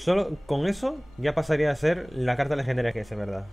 Solo con eso ya pasaría a ser la carta legendaria que es, verdad.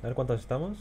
A ver cuántos estamos.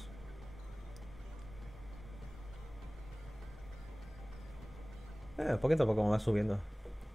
Eh, poquito a poco va subiendo.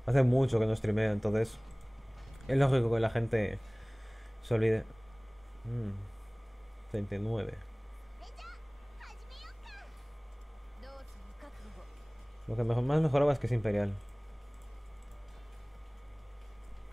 Hace mucho que no streameo, entonces es lógico que la gente se olvide. Mm, 39. Lo que mejor, más mejoraba es que es imperial.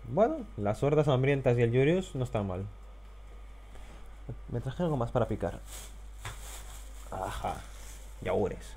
Bueno, las hordas hambrientas y el Yurius no están mal. Me traje algo más para picar. Ajá. Yagures.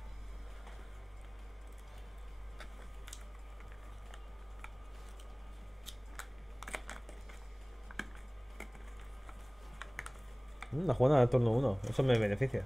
La jugada de turno 1. Eso me beneficia.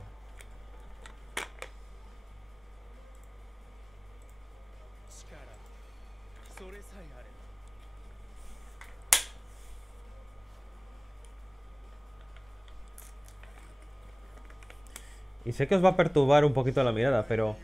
Y sé que os va a perturbar un poquito la mirada, pero...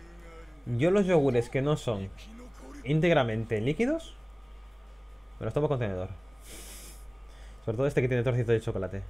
Yo los yogures que no son íntegramente líquidos, me los tomo con tenedor. Sobre todo este que tiene trocito de chocolate.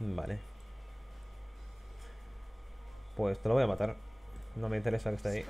Vale. Pues te lo voy a matar. No me interesa que esté ahí.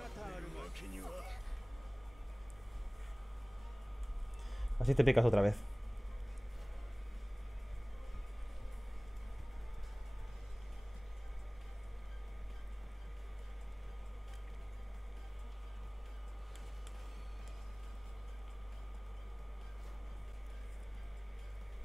Así te picas otra vez.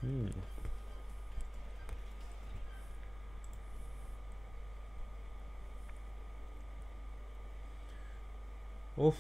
Mm. Uf,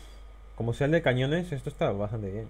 como sea el de cañones, esto está bastante bien.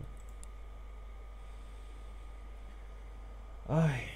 Ay.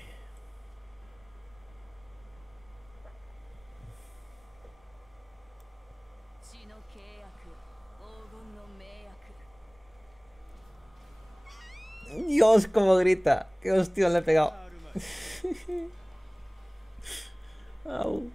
Dios, como grita. Qué hostión le he pegado. Au.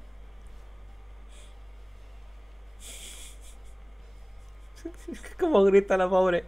como grita la pobre.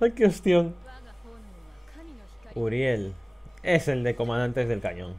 Ay, qué hostión. Uriel. Es el de comandantes del cañón.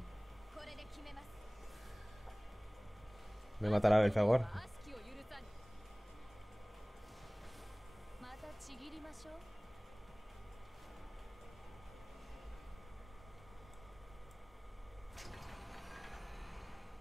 Me matará el favor.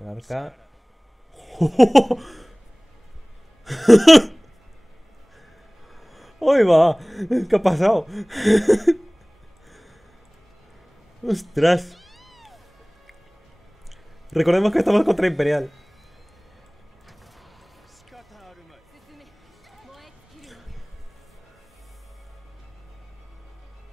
El arca. Va! ¿Qué ha pasado? ¡Ostras! Recordemos que estamos contra Imperial.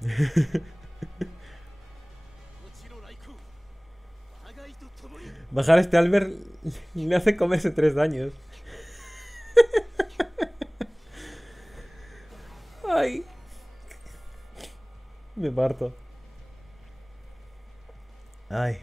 Bajar este Albert le hace comerse tres daños. Ay. Me parto. Ay.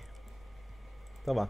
Toma.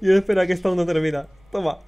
Yo espero que esta aún no termina. Toma.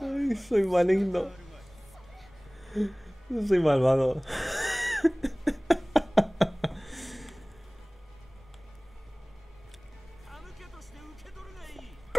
Ay, soy maligno. Soy malvado.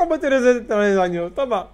¿Cómo tienes ese tres daño? Toma.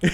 que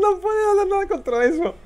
no puede hacer nada contra eso.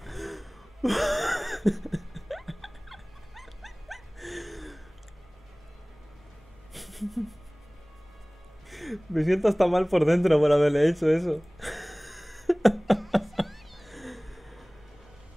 Me siento hasta mal por dentro por haberle hecho eso.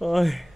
Ay.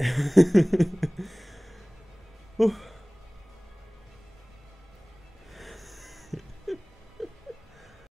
Uf.